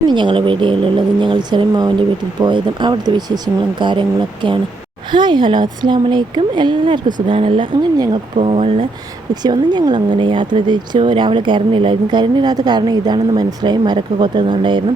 ഇന്ന് ഞങ്ങളുടെ വീഡിയോയിലുള്ളത് ഞങ്ങൾ ചെറിയമ്മാവന്റെ വീട്ടിൽ പോയതും അവിടുത്തെ വിശേഷങ്ങളും കാര്യങ്ങളൊക്കെയാണ്. ഹായ് ഹലോ അസ്സാം വലൈക്കും എല്ലാവർക്കും സുഖമാണല്ല അങ്ങനെ ഞങ്ങൾക്ക് പോകാനുള്ള പക്ഷേ ഒന്നും ഞങ്ങൾ അങ്ങനെ യാത്ര തിരിച്ചു രാവിലെ കരണ്ടില്ലായിരുന്നു കരണ്ടില്ലാത്ത കാരണം ഇതാണെന്ന് മനസ്സിലായി. മരക്ക് കൊത്തുന്നുണ്ടായിരുന്നു.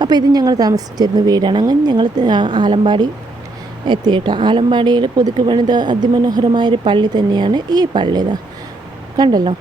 അപ്പോൾ ഇത് ഞങ്ങൾ താമസിച്ചിരുന്ന വീടാണ്. അങ്ങനെ ഞങ്ങൾ ആലമ്പാടി എത്തിയിട്ട്? ആലമ്പാടിയിൽ പുതുക്കി പണിത അതിമനോഹരമായൊരു പള്ളി തന്നെയാണ് ഈ പള്ളി കണ്ടല്ലോ?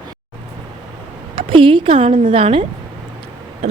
അപ്പോൾ ഈ കാണുന്നതാണ്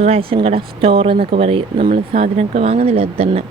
റേഷൻ കട സ്റ്റോർ എന്നൊക്കെ പറയും. നമ്മൾ സാധനമൊക്കെ വാങ്ങുന്നില്ല അത് തന്നെ.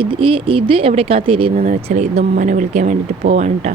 ഇത് ഇത് എവിടേക്കാ തിരിയുന്നതെന്ന് വെച്ചാൽ ഇത് ഉമ്മനെ വിളിക്കാൻ വേണ്ടിയിട്ട് പോവാണ് കേട്ടോ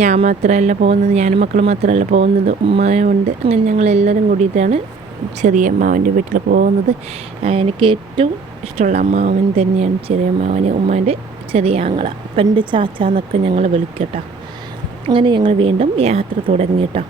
ഞാൻ മാത്രമല്ല പോകുന്നത് ഞാനും മക്കൾ മാത്രമല്ല പോകുന്നത്. ഉമ്മയുണ്ട് അങ്ങനെ ഞങ്ങൾ എല്ലാവരും കൂടിയിട്ടാണ് ചെറിയ അമ്മാവന്റെ വീട്ടിൽ പോകുന്നത്. എനിക്ക് ഏറ്റവും ഇഷ്ടമുള്ള അമ്മാവൻ തന്നെയാണ് ചെറിയ അമ്മാവന് ഉമ്മാന്റെ ചെറിയ ആങ്ങള. എന്റെ ചാച്ച എന്നൊക്കെ ഞങ്ങൾ വിളിക്കട്ടോ. അങ്ങനെ ഞങ്ങൾ വീണ്ടും യാത്ര തുടങ്ങി കേട്ടോ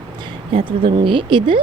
യാത്ര തുടങ്ങി. ഇത്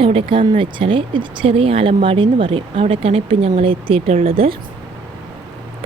എവിടേക്കാന്ന് വെച്ചാൽ ഇത് ചെറിയ ആലമ്പാടി എന്ന് പറയും. അവിടേക്കാണ് ഇപ്പം ഞങ്ങൾ എത്തിയിട്ടുള്ളത്.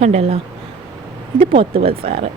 കണ്ടല്ലോ? ഇത് പോത്ത് ബസാറ്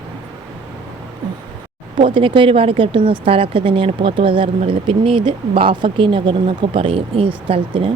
പോത്തിനൊക്കെ ഒരുപാട് കെട്ടുന്ന സ്ഥലമൊക്കെ തന്നെയാണ് പോത്ത് ബസാർ എന്ന് പറയുന്നത്. പിന്നെ ഇത് ബാഫക്കി നഗർ എന്നൊക്കെ പറയും ഈ സ്ഥലത്തിന്.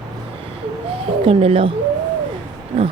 കണ്ടല്ലോ? ആ.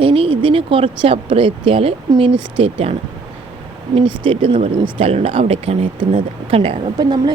ഇനി ഇതിന് കുറച്ച് അപ്പുറം എത്തിയാൽ മിനി സ്റ്റേറ്റാണ് മിനി സ്റ്റേറ്റ് എന്ന് പറയുന്ന സ്ഥലമുണ്ട്. അവിടേക്കാണ് എത്തുന്നത്. കണ്ട? അപ്പം നമ്മൾ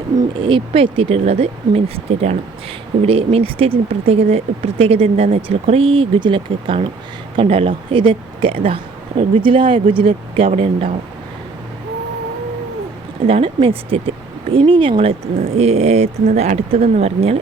ഇപ്പോൾ എത്തിയിട്ടുള്ളത് മിനി ആണ് ഇവിടെ മിനി സ്റ്റേറ്റിന് പ്രത്യേകത പ്രത്യേകത എന്താണെന്ന് വെച്ചാൽ കുറേ ഗുജിലൊക്കെ കാണും. കണ്ടല്ലോ ഇതൊക്കെ ഇതാ ഗുജിലായ ഗുജിലൊക്കെ അവിടെ ഉണ്ടാവും. ഇതാണ് മിനിസ്റ്റേറ്റ്. ഇനി ഞങ്ങൾ എത്തുന്നത് എത്തുന്നത് അടുത്തതെന്ന് പറഞ്ഞാൽ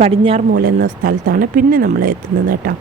പടിഞ്ഞാറ് മൂല എന്ന സ്ഥലത്താണ്. പിന്നെ നമ്മൾ എത്തുന്നത് കേട്ടോ.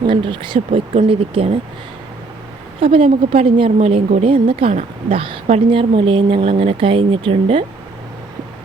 അങ്ങനെ റിക്ഷ പോയിക്കൊണ്ടിരിക്കുകയാണ്. അപ്പോൾ നമുക്ക് പടിഞ്ഞാറ് മൂലയും കൂടി ഒന്ന് കാണാം. ദാ പടിഞ്ഞാറ് മൂലയും ഞങ്ങളങ്ങനെ കഴിഞ്ഞിട്ടുണ്ട്.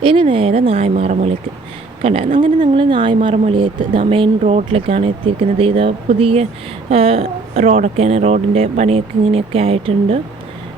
ഇനി നേരെ നായ്മാറ മൂലയ്ക്ക്. കണ്ട? അങ്ങനെ ഞങ്ങൾ നായ്മാറ മൂലയെത്ത് ദാ മെയിൻ റോഡിലേക്കാണ് എത്തിയിരിക്കുന്നത്. ഇത് പുതിയ റോഡൊക്കെയാണ്. റോഡിന്റെ പണിയൊക്കെ ഇങ്ങനെയൊക്കെ ആയിട്ടുണ്ട്.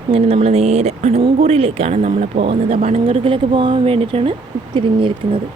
അങ്ങനെ നമ്മൾ നേരെ അണങ്കൂറിലേക്കാണ് നമ്മൾ പോകുന്നത്. അപ്പോൾ പോകാൻ വേണ്ടിയിട്ടാണ് തിരിഞ്ഞിരിക്കുന്നത്.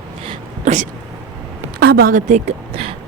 ആ ഭാഗത്തേക്ക്.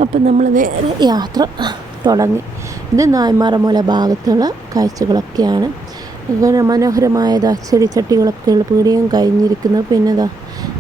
അപ്പം നമ്മൾ നേരെ യാത്ര തുടങ്ങി. ഇത് നായ്മാറമൂല ഭാഗത്തുള്ള കാഴ്ചകളൊക്കെയാണ്. അങ്ങനെ മനോഹരമായത് ഉള്ള പീടിയും കഴിഞ്ഞിരിക്കുന്നു. പിന്നെ ഇതാ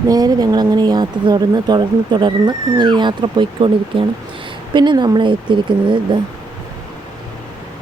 നേരെ ഞങ്ങളങ്ങനെ യാത്ര തുടർന്ന് തുടർന്ന് തുടർന്ന് അങ്ങനെ യാത്ര പോയിക്കൊണ്ടിരിക്കുകയാണ്. പിന്നെ നമ്മൾ എത്തിയിരിക്കുന്നത് ഇത്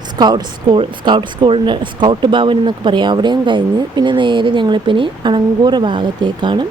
സ്കൗട്ട് സ്കൂൾ സ്കൗട്ട് സ്കൂളിന്റെ സ്കൗട്ട് ഭവൻ എന്നൊക്കെ പറയാം. അവിടെയും കഴിഞ്ഞ് പിന്നെ നേരെ ഞങ്ങളിപ്പിനി അണങ്കൂർ ഭാഗത്തേക്കാണ്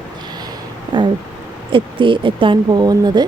എത്തി എത്താൻ പോകുന്നത്.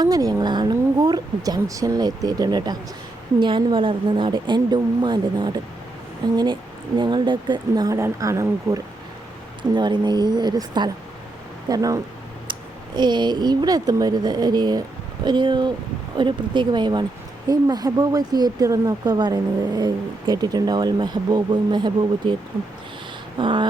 അങ്ങനെ ഞങ്ങൾ അണങ്കൂർ ജംഗ്ഷനിൽ എത്തിയിട്ടുണ്ട് കേട്ടോ. ഞാൻ വളർന്ന നാട് എന്റെ ഉമ്മാന്റെ നാട്. അങ്ങനെ ഞങ്ങളുടെയൊക്കെ നാടാണ് അണങ്കൂർ എന്ന് പറയുന്ന ഈ ഒരു സ്ഥലം. കാരണം ഇവിടെ എത്തുമ്പോൾ ഒരു ഒരു ഒരു ഒരു പ്രത്യേക വയവാണ് ഈ മെഹബൂബ് തിയേറ്റർ എന്നൊക്കെ പറയുന്നത് കേട്ടിട്ടുണ്ടാവും മെഹബൂബ് മെഹബൂബ് തിയേറ്റർ.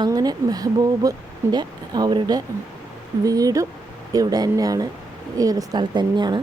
അങ്ങനെ മെഹബൂബിന്റെ അവരുടെ വീടും ഇവിടെ തന്നെയാണ് ഈ ഒരു സ്ഥലത്ത് തന്നെയാണ്.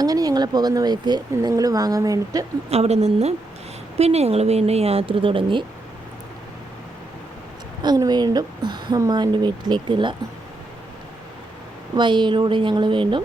അങ്ങനെ ഞങ്ങൾ പോകുന്ന വഴിക്ക് എന്തെങ്കിലും വാങ്ങാൻ വേണ്ടിയിട്ട് അവിടെ നിന്ന് പിന്നെ ഞങ്ങൾ വീണ്ടും യാത്ര തുടങ്ങി. അങ്ങനെ വീണ്ടും അമ്മാന്റെ വീട്ടിലേക്കുള്ള വഴിയിലൂടെ ഞങ്ങൾ വീണ്ടും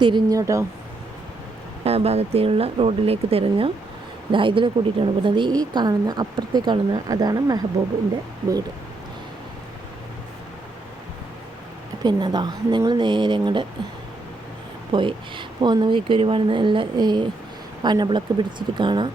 തിരിഞ്ഞു ആ ഭാഗത്തേക്കുള്ള റോഡിലേക്ക് തിരിഞ്ഞു ഇതാ ഇതിൽ കൂട്ടിയിട്ടാണ് പോകുന്നത്. ഈ കാണുന്ന അപ്പുറത്തെ കാണുന്ന അതാണ് മെഹബൂബിന്റെ വീട്. പിന്നെ അതാ നിങ്ങൾ നേരെ അങ്ങോട്ട് പോയി. പോകുന്ന വഴിക്ക് ഒരു വന നല്ല ഈ വനവിളക്ക് പിടിച്ചിട്ട് കാണാം.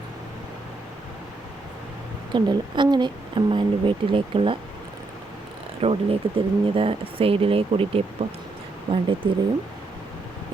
കണ്ടല്ലോ? അങ്ങനെ അമ്മാന്റെ വീട്ടിലേക്കുള്ള റോഡിലേക്ക് തിരിഞ്ഞത് സൈഡിലേക്ക് കൂടിയിട്ട് ഇപ്പോൾ വണ്ടി തിരിയും.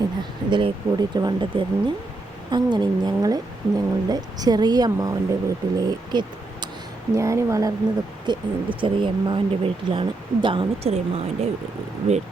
ഇതാ ഇതിലേക്ക് കൂടിയിട്ട് വണ്ടി തിരിഞ്ഞ് അങ്ങനെ ഞങ്ങൾ ഞങ്ങളുടെ ചെറിയ അമ്മാവന്റെ വീട്ടിലേക്ക് എത്തി. ഞാൻ വളർന്നതൊക്കെ ചെറിയ അമ്മാവന്റെ വീട്ടിലാണ്. ഇതാണ് ചെറിയ അമ്മാവന്റെ വീട്.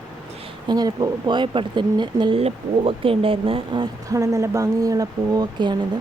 അങ്ങനെ പോ പോയപ്പോഴത്തിന് നല്ല പൂവൊക്കെ ഉണ്ടായിരുന്നു. കാണാൻ നല്ല ഭംഗിയുള്ള പൂവൊക്കെയാണിത്.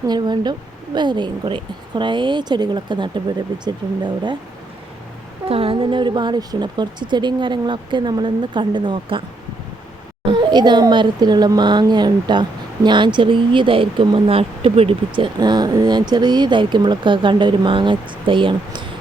അങ്ങനെ വീണ്ടും വേറെയും കുറേ കുറേ ചെടികളൊക്കെ നട്ടുപിടിപ്പിച്ചിട്ടുണ്ട് അവിടെ. കാണാൻ തന്നെ ഒരുപാട് ഇഷ്ടമാണ്. കുറച്ച് ചെടിയും കാര്യങ്ങളൊക്കെ നമ്മളൊന്ന് കണ്ടു നോക്കാം. ഇതാ മരത്തിലുള്ള മാങ്ങയാണ് കേട്ടോ ഞാൻ ചെറിയതായിരിക്കുമ്പോൾ നട്ടുപിടിപ്പിച്ച് ഞാൻ ചെറിയതായിരിക്കുമ്പോഴൊക്കെ കണ്ട ഒരു മാങ്ങ തൈയാണ്.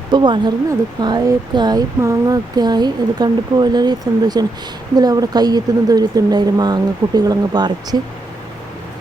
ഇപ്പോൾ വളർന്ന് അത് കായൊക്കെ ആയി മാങ്ങ ഒക്കെ ആയി. അത് കണ്ടപ്പോൾ വളരെ സന്തോഷമാണ്. ഇതിൽ അവിടെ കയ്യെത്തുന്ന ദൂരത്തുണ്ടായിരുന്നു മാങ്ങ കുട്ടികളങ്ങ് പറിച്ച്.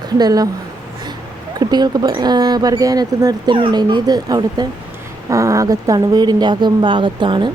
കണ്ടല്ലോ. കുട്ടികൾക്ക് പറിക്കാൻ എത്തുന്നിടത്ത് ഇത് അവിടുത്തെ അകത്താണ് വീടിന്റെ അകം ഭാഗത്താണ്.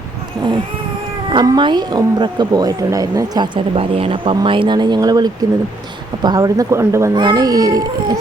അമ്മായി ഒമ്പ്രൊക്കെ പോയിട്ടുണ്ടായിരുന്നു. ചാച്ചാന്റെ ഭാര്യയാണ്. അപ്പോൾ അമ്മായി എന്നാണ് ഞങ്ങൾ വിളിക്കുന്നത്. അപ്പോൾ അവിടുന്ന് കൊണ്ടുവന്നതാണ് ഈ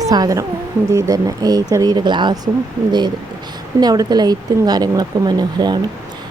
സാധനം. ഇത് തന്നെ ഈ ചെറിയൊരു ഗ്ലാസും ഇത് ഇത്. പിന്നെ അവിടുത്തെ ലൈറ്റും കാര്യങ്ങളൊക്കെ മനോഹരമാണ്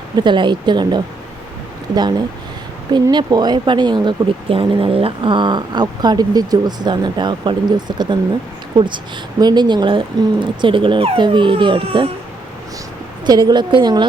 ഇവിടുത്തെ ലൈറ്റ് കണ്ടോ? ഇതാണ്. പിന്നെ പോയപാട് ഞങ്ങൾക്ക് കുടിക്കാൻ നല്ല അവക്കാടിന്റെ ജ്യൂസ് തന്നിട്ട് അവക്കാടിന്റെ ജ്യൂസൊക്കെ തന്ന് കുടിച്ച്. വീണ്ടും ഞങ്ങൾ ചെടികളൊക്കെ വീഡിയോ എടുത്ത് ചെടികളൊക്കെ ഞങ്ങൾ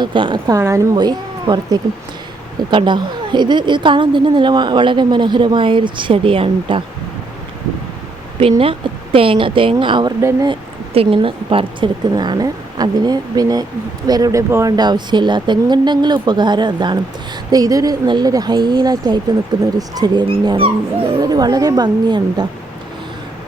കാണാനും പോയി പുറത്തേക്കും. കണ്ടോ? ഇത് ഇത് കാണാൻ തന്നെ നല്ല വളരെ മനോഹരമായ ഒരു ചെടിയാണ് കേട്ടോ പിന്നെ തേങ്ങ തേങ്ങ അവരുടെ തന്നെ തെങ്ങിന്ന് പറിച്ചെടുക്കുന്നതാണ്. അതിന് പിന്നെ വേറെ എവിടെ പോകേണ്ട ആവശ്യമില്ല തെങ്ങുണ്ടെങ്കിലും ഉപകാരം അതാണ്. ഇതൊരു നല്ലൊരു ഹൈലൈറ്റ് ആയിട്ട് നിൽക്കുന്ന ഒരു ചെടി തന്നെയാണ്. നല്ലൊരു വളരെ ഭംഗിയാണ് കേട്ടോ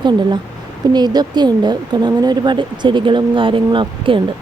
കണ്ടല്ലോ? പിന്നെ ഇതൊക്കെയുണ്ട് കാരണം അങ്ങനെ ഒരുപാട് ചെടികളും കാര്യങ്ങളും ഒക്കെ ഉണ്ട്.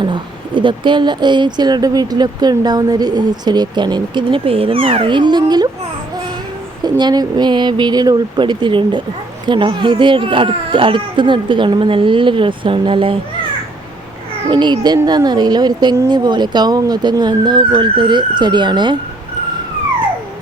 ആണോ? ഇതൊക്കെ ചിലരുടെ വീട്ടിലൊക്കെ ഉണ്ടാവുന്ന ഒരു ചെടിയൊക്കെയാണ്. എനിക്കിതിന്റെ പേരൊന്നും അറിയില്ലെങ്കിലും ഞാൻ വീഡിയോയിൽ ഉൾപ്പെടുത്തിയിട്ടുണ്ട്. കണ്ടോ ഇത് അടുത്ത് എടുത്ത് കാണുമ്പോൾ നല്ല രസമാണ് അല്ലേ പിന്നെ ഇതെന്താണെന്നറിയില്ല ഒരു തെങ്ങ് പോലെ കവങ്ങ തെങ്ങ് എന്തോ പോലത്തെ ഒരു ചെടിയാണ്.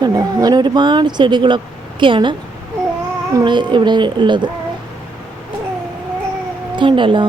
കണ്ടോ? അങ്ങനെ ഒരുപാട് ചെടികളൊക്കെയാണ് നമ്മൾ ഇവിടെ ഉള്ളത്. കണ്ടല്ലോ?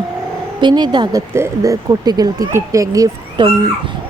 പിന്നെ ഇതകത്ത് ഇത് കുട്ടികൾക്ക് കിട്ടിയ ഗിഫ്റ്റും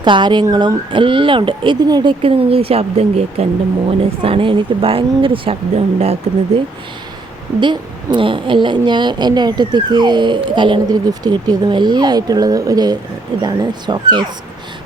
കാര്യങ്ങളും എല്ലാം ഉണ്ട്. ഇതിനിടയ്ക്ക് നിങ്ങൾക്ക് ശബ്ദം കേൾക്കാൻ എന്റെ മോനസാണ് എനിക്ക് ഭയങ്കര ശബ്ദം ഉണ്ടാക്കുന്നത്. ഇത് എല്ലാ ഞാൻ എന്റെ ഏട്ടത്തേക്ക് കല്യാണത്തിന് ഗിഫ്റ്റ് കിട്ടിയതും എല്ലാം ആയിട്ടുള്ളത് ഒരു ഇതാണ് ഷോക്കേസ്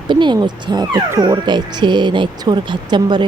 പിന്നെ ഞങ്ങൾ ഉച്ചയപ്പോൾ ചോറ് കഴിച്ച് നെയ്ച്ചോറ് കച്ചമ്പറ്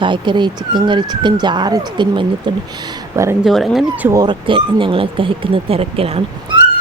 കായ്ക്കറി ചിക്കൻ കറി ചിക്കൻ ചാറ് ചിക്കൻ മഞ്ഞത്തടി വെറും ചോറ് അങ്ങനെ ചോറൊക്കെ ഞങ്ങൾ കഴിക്കുന്ന തിരക്കിലാണ്.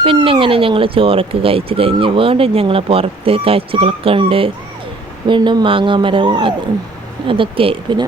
പിന്നെ അങ്ങനെ ഞങ്ങൾ ചോറൊക്കെ കഴിച്ച് കഴിഞ്ഞ് വീണ്ടും ഞങ്ങൾ പുറത്ത് കാഴ്ചകളൊക്കെ ഉണ്ട്. വീണ്ടും മാങ്ങാമരവും അത് അതൊക്കെ പിന്നെ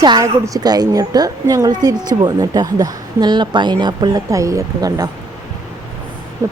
ചായ കുടിച്ച് കഴിഞ്ഞിട്ട് ഞങ്ങൾ തിരിച്ചു പോകുന്നു കേട്ടോ. അതാ നല്ല പൈനാപ്പിളിന്റെ തൈയൊക്കെ കണ്ടോ?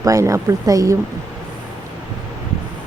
പൈനാപ്പിൾ തൈയും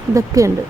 ഇതൊക്കെയുണ്ട്.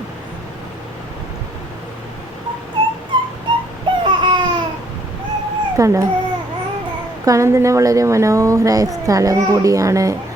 കണ്ടോ? കാണാൻ തന്നെ വളരെ മനോഹരമായ സ്ഥലം കൂടിയാണ്.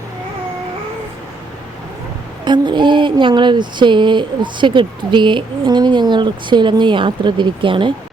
അങ്ങനെ ഞങ്ങൾ റിക്ഷയെ റിക്ഷ കെട്ടി അങ്ങനെ ഞങ്ങൾ റിക്ഷയിൽ അങ്ങ് യാത്ര തിരിക്കുകയാണ്.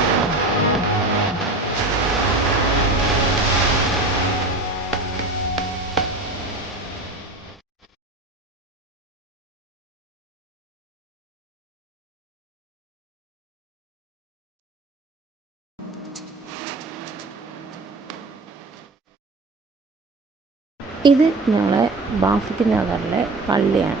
ഇത് ഞങ്ങളെ ബാഫിക്ക് നഗറിലെ പള്ളിയാണ്.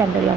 കണ്ടല്ലോ?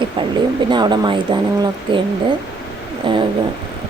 ഈ പള്ളിയും പിന്നെ അവിടെ മൈതാനങ്ങളൊക്കെ ഉണ്ട്.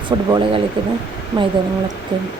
ഫുട്ബോൾ കളിക്കുന്ന മൈതാനങ്ങളൊക്കെ ഉണ്ട്.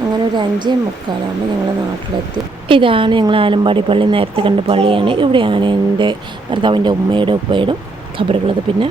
അങ്ങനെ ഒരു അഞ്ചേ മുക്കാലാകുമ്പോൾ ഞങ്ങൾ നാട്ടിലെത്തി. ഇതാണ് ഞങ്ങൾ ആലമ്പാടി പള്ളി. നേരത്തെ കണ്ട പള്ളിയാണ്. ഇവിടെയാണ് എന്റെ ഭർത്താവിന്റെ ഉമ്മയുടെ ഉപ്പയുടെ ഖബറുള്ളത് പിന്നെ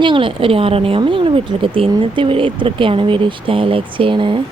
ഞങ്ങൾ ഒരു ആറണിയാകുമ്പോൾ ഞങ്ങൾ വീട്ടിലേക്ക് എത്തി. ഇന്നത്തെ വീഡിയോ ഇത്രയൊക്കെയാണ്. വീഡിയോ ഇഷ്ടമായ ലൈക്ക് ചെയ്യണേ.